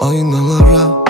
Aynalara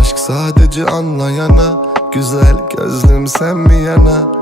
Aşk sadece anlayana Güzel gözlüm sen mi yana?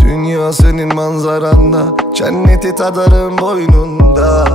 Dünya senin manzaranda Cenneti tadarım boynunda.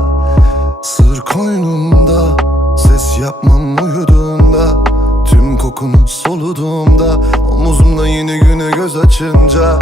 Sır koynumda Ses yapmam uyuduğumda Tüm kokunu soluduğumda Omuzumda yeni güne göz açınca.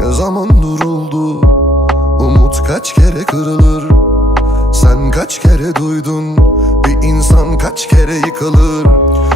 Ne zaman duruldu? Umut kaç kere kırılır? Sen kaç kere duydun insan kaç kere yıkılır?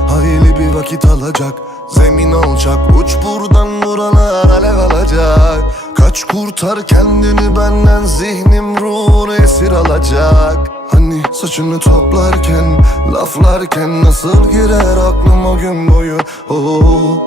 Hayli bir vakit alacak Zemin alacak Uç buradan buralar alev alacak. Kaç kurtar kendini benden Zihnim ruhunu esir alacak. Hani saçını toplarken Laflarken nasıl girer aklım o gün boyu? Oh,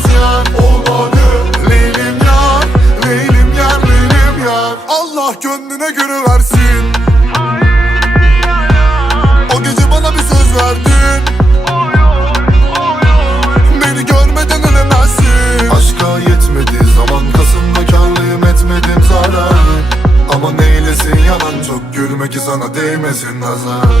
değmesin nazar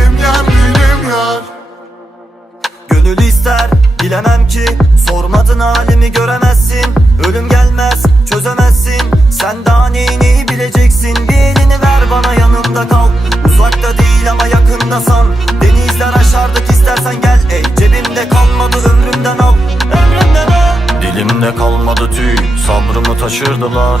taşırdılar.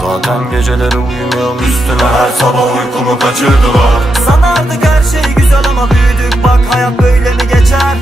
Zaten geceleri uyumuyorum üstüne Her sabah uykumu kaçırdılar. Sanardık her şey güzel ama büyüdük. Bak hayat böyle mi geçer?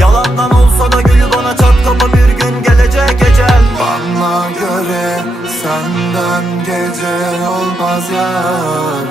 Yalandan olsa da gülü bana çat kapı bir gün gelecek ecel. Bana göre senden gece olmaz yar.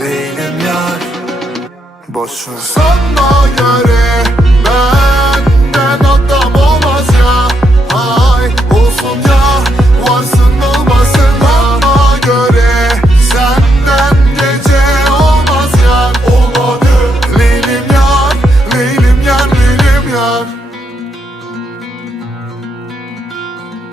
Leylim yar. Boş ver. Sana göre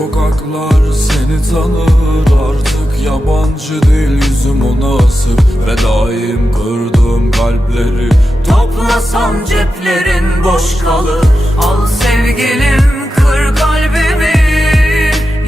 sokaklar seni tanır. Artık yabancı değil yüzüm ona asık. Ve daim kırdığım kalpleri Toplasan ceplerin boş kalır. Al sevgilim kır kalbimi.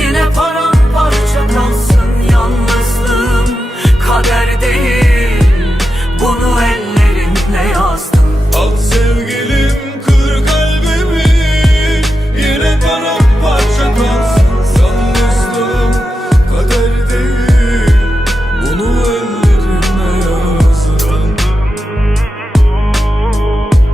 Yine paramparça kalsın.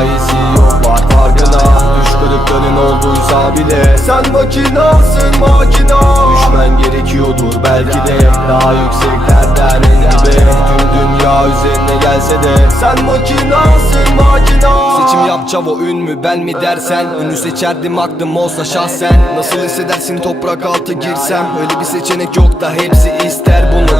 Daha iyisi yok var farkına. Düş kırıkların olduysa bile Sen makinasın makina Düşmen gerekiyordur. Belki de Daha yükseklerden en dibe Tüm dünya üzerine gelse de Sen makinasın makina. Seçim yap çavo ün mü ben mi dersen? Ünü seçerdim aklım olsa şahsen. Nasıl hissedersin toprak altı girsem? Öyle bir seçenek yok da hepsi ister bunu.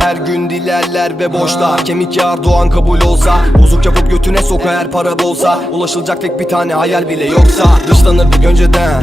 Her gün dilerler ve boşta. Kemik yağar doğan kabul olsa. Bozuk yapıp götüne sok eğer para bolsa Ulaşılacak tek bir tane hayal bile yoksa. Dışlanırdık önceden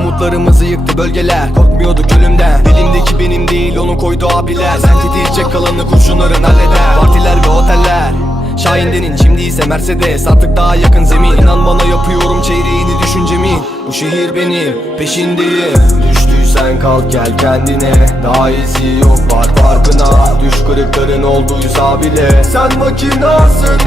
Umutlarımızı yıktı bölgeler. Korkmuyorduk ölümden Dilimdeki benim değil onu koydu abiler. Sen tetiğecek kalanı kurşunların halleder. Partiler ve oteller. Şahindenin şimdi ise Mercedes. Artık daha yakın zemin. İnan bana yapıyorum çeyreğini düşüncemin. Bu şehir benim peşindeyim. Düştüysen kalk gel kendine. Daha iyisi yok var farkına. Düş kırıkların olduysa bile. Sen makinasın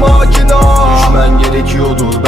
makina. Düşmen gerekiyordur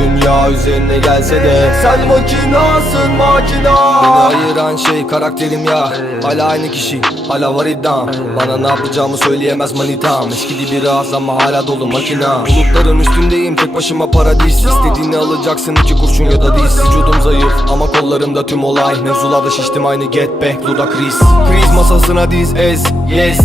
dünya üzerine gelse de. Sen makinasın makina. Beni ayıran şey karakterim ya. Hala aynı kişi hala var iddiam. Bana ne yapacağımı söyleyemez manitam. Eskidi biraz ama hala dolu makina. Bulutların üstündeyim tek başıma paradis. İstediğini alacaksın iki kurşun ya da diz. Vücudum zayıf ama kollarımda tüm olay. Mevzularda şiştim aynı get back dudak kriz Kriz masasına diz ez yes.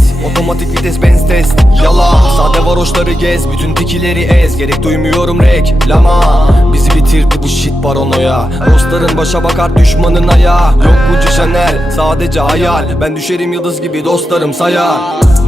Otomatik vites benz test. Yala sade varoşları gez. Bütün tikileri ez. Gerek duymuyorum reklama Bizi bitirdi bu shit paranoya. Dostların başa bakar düşmanın ayağı Yok Gucci Chanel sadece hayal. Ben düşerim yıldız gibi dostlarım sayar.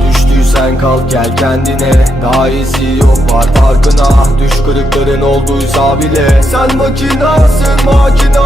Düştüysen kalk gel kendine. Daha iyisi yok var farkına. Düş kırıkların olduysa bile. Sen makinasın makina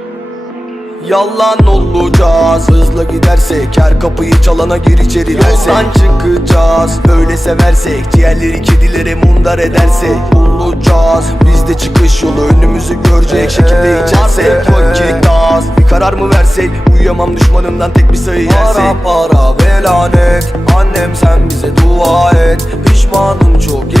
Yalan olacağız. Hızla gidersek her kapıyı çalana gir içeri dersek. Yoldan çıkacağız Böyle seversek. Diğerleri kedilere mundar edersek. Bulacağız. Biz de çıkış yolu önümüzü görecek şekilde içersek. Vakit az Bir karar mı versek? Uyuyamam düşmanımdan tek bir sayı yersek. Para para ve lanet Annem sen bize dua et. Pişmanım çok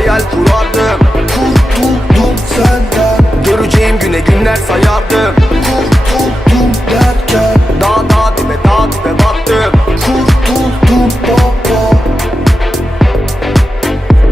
hayal kurardım. Kurtuldum senden. Göreceğim güne günler sayardım. Kurtuldum derken. Daha daha dibe daha dibe battım. Kurtuldum baba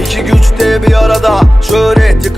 İki güç de bir arada. Şöyle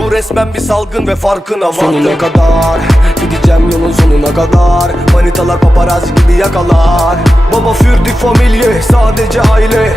Bu resmen bir salgın ve farkına vardım. Sonuna kadar gideceğim yolun sonuna kadar. Manitalar paparazzi gibi yakalar. Baba für die Familie sadece aile.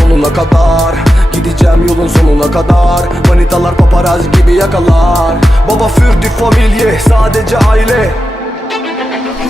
Sonuna kadar Gideceğim yolun sonuna kadar. Manitalar paparazzi gibi yakalar. Baba für die Familie sadece aile.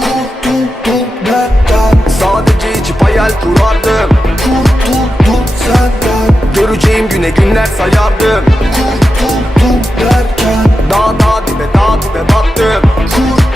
Kurtuldum benden. Sadece içip hayal kurardım. Kurtuldum senden. Göreceğim güne günler sayardım. Kurtuldum Dağ dağ dibe dağ dibe battım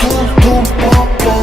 Kurtuldum baba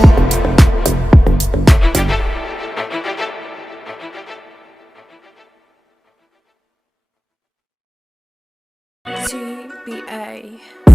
TBA.